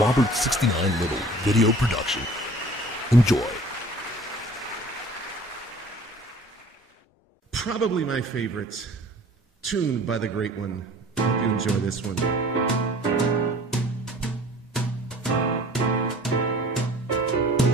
Robert 69 Little video production. Enjoy. Probably my favorite, tuned by the great one. Hope you enjoy this one.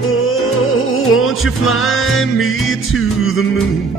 Oh, won't you fly me to the moon?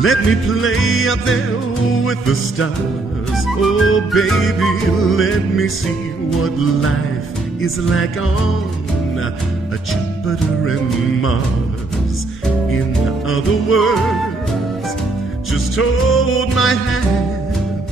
Let me play up there with the stars. Oh, baby, let me see what life is like on a Jupiter and Mars. In other words, just hold my hand.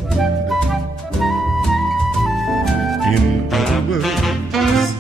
In other words,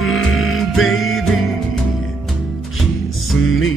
mm, baby, kiss me.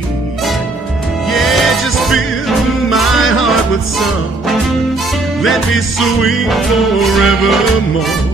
Yeah, just fill my heart with song. Let me swing forevermore.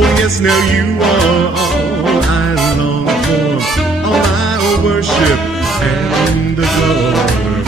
Oh, yes, now you are all I long for, all I worship and adore.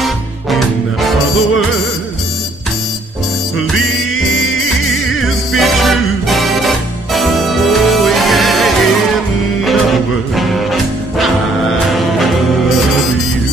In other words, please be true. Oh, yeah, in other words, I love you.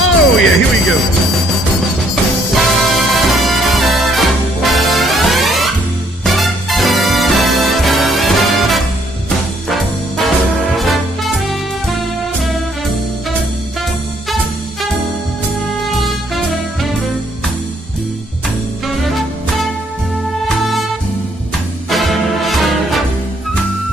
Oh, yeah, here we go.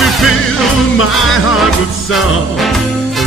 You fill my heart with song?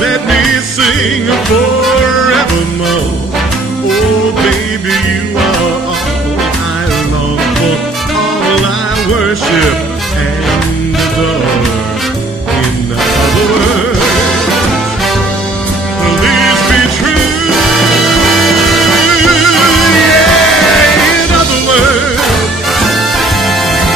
Let me sing forevermore. Oh, baby, you are all I long for, all I worship